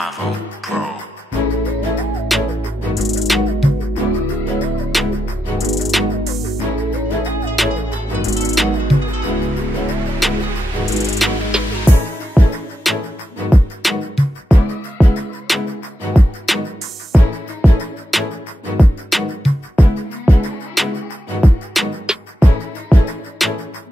my.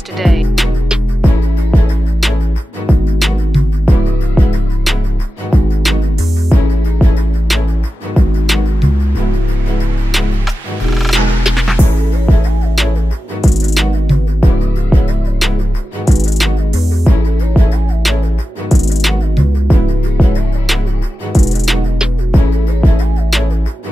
today.